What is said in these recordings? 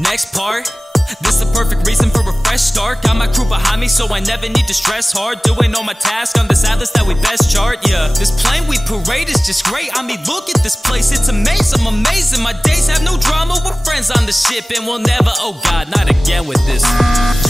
Next part. This the perfect reason for a fresh start. Got my crew behind me, so I never need to stress hard. Doing all my tasks on this atlas that we best chart. Yeah, this plane we parade is just great. I mean, look at this place, it's amazing. I'm amazing. My days have no drama. We're friends on the ship, and we'll never. Oh God, not again with this.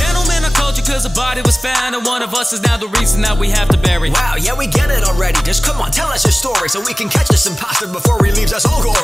Gentlemen, I called you cause a body was found, and one of us is now the reason that we have to bury. Wow, yeah, we get it already. Just come on, tell us your story so we can catch this imposter before he leaves us all gory.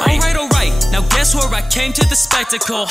Alright, alright. Now guess where I came to the spectacle.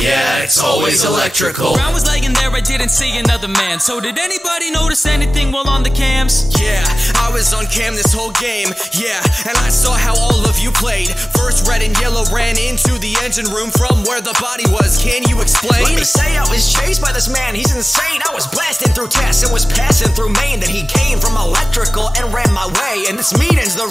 Yeah, it's always electrical. Brown was laying there, I didn't see another man. So did anybody notice anything while on the cams? Yeah, I was on cam this whole game. Yeah, and I saw how all of you played. First, red and yellow ran into the engine room from where the body was. Can you explain? Let me say I was chased by this man, he's insane. I was blasting through tests and was passing through Maine. Then he came from electrical and ran my way. And this meeting's the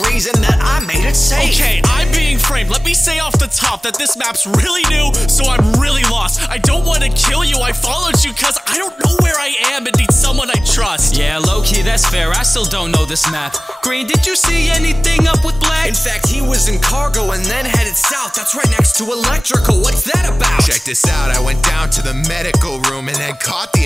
reason that I made it safe. Okay, I'm being framed. Let me say off the top that this map's really new, so I'm really lost. I don't want to kill you, I followed you cause I don't know where I am and need someone I trust. Yeah, low key, that's fair. I still don't know this map. Green, did you see anything up with black? In fact, he was in cargo and then headed south. That's right next to electrical. What's that about? Check this out, I went down to the medical room and then caught the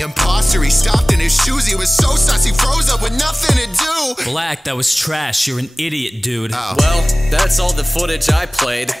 imposter. He stopped in his shoes, he was so sus, he froze up with nothing to do. Black, that was trash. You're an idiot, dude. Oh. Well, that's all the footage I played.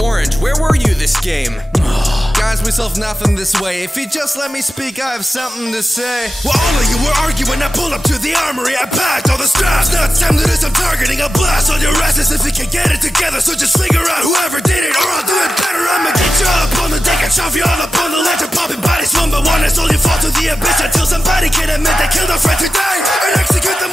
Orange, where were you this game? Guys, myself nothing this way. If you just let me speak, I have something to say. While all of you were arguing, I pulled up to the armory. I packed all the straps. Now it's time to do some targeting. I'll blast all your asses if you can get it together. So just figure out whoever did it, or I'll do it better. I'ma get you up on the deck and shove you all up on the ledge. and popping bodies one by one. I slowly fall to the abyss until somebody can admit they killed a friend today and execute them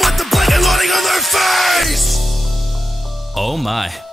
with the blanket loading on their face. Oh my.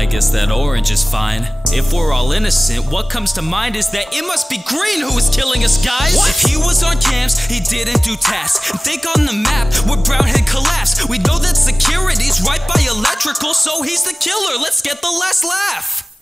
I guess that orange is fine. If we're all innocent, what comes to mind is that it must be Green who is killing us, guys. If he was on cams, he didn't do tasks. Think on the map where Brown had collapsed. We know that security's right by electrical, so he's the killer. Let's get the last laugh.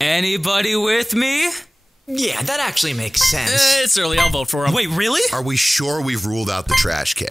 Anybody with me? Yeah, that actually makes sense. Eh, it's early, I'll vote for him. Wait, really? Are we sure we've ruled out the trash can?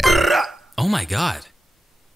Oh my god.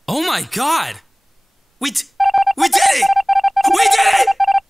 Oh my god. We d- we did it! We did it!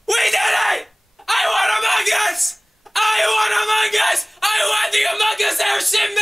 We did it! I won Among Us! I won Among Us! I won the Among Us airship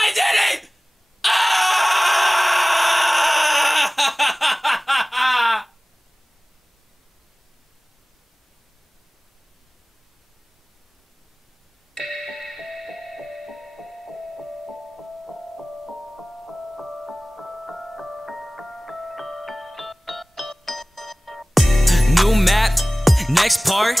next part.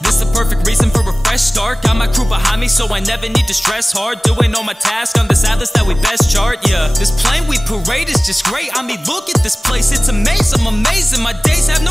This the perfect reason for a fresh start. Got my crew behind me, so I never need to stress hard. Doing all my tasks on this atlas that we best chart. Yeah, this plane we parade is just great. I mean, look at this place, it's amazing. I'm amazing. My days have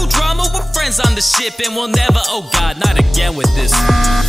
no drama. We're friends on the ship, and we'll never. Oh God, not again with this.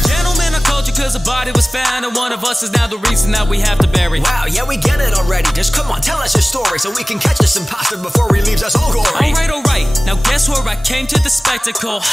Gentlemen, I called you cause a body was found, and one of us is now the reason that we have to bury. Wow, yeah, we get it already. Just come on, tell us your story so we can catch this imposter before he leaves us all gory. Alright, alright. Now guess where I came to the spectacle.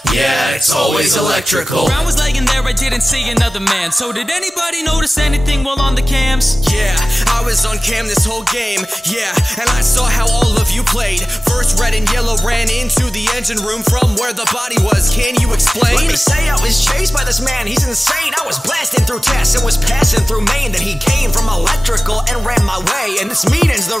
Yeah, it's always electrical. Brown was laying there, I didn't see another man. So did anybody notice anything while on the cams? Yeah, I was on cam this whole game. Yeah, and I saw how all of you played. First, red and yellow ran into the engine room from where the body was. Can you explain? Let me say I was chased by this man, he's insane. I was blasting through tests and was passing through Maine. Then he came from electrical and ran my way. And this meeting's the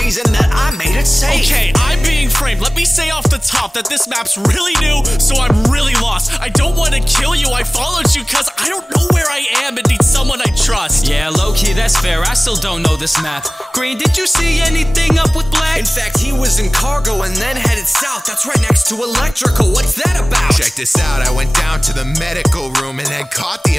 reason that I made it safe. Okay, I'm being framed. Let me say off the top that this map's really new, so I'm really lost. I don't want to kill you, I followed you cause I don't know I am and need someone I trust. Yeah, low key, that's fair. I still don't know this map. Green, did you see anything up with black? In fact, he was in cargo and then headed south. That's right next to electrical. What's that about? Check this out, I went down to the medical room and then caught the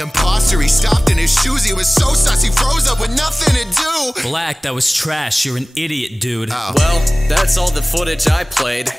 imposter. He stopped in his shoes, he was so sus, he froze up with nothing to do. Black, that was trash. You're an idiot, dude. Oh. Well, that's all the footage I played.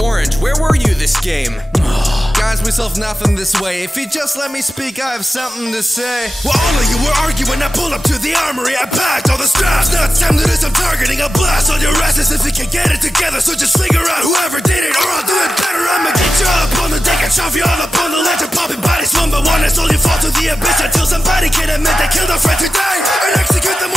Orange, where were you this game? Guys, myself nothing this way. If you just let me speak, I have something to say. While all of you were arguing, I pulled up to the armory. I packed all the straps. Now it's time to do some targeting. I'll blast all your asses if you can get it together. So just figure out whoever did it, or I'll do it better. I'ma get you up on the deck and shove you all up on the ledge. and popping bodies one by one. I slowly fall to the abyss until somebody can admit they killed a friend today and execute them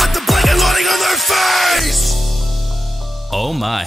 with the blanket loading on their face. Oh my.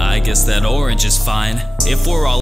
I guess that orange is fine. If we're all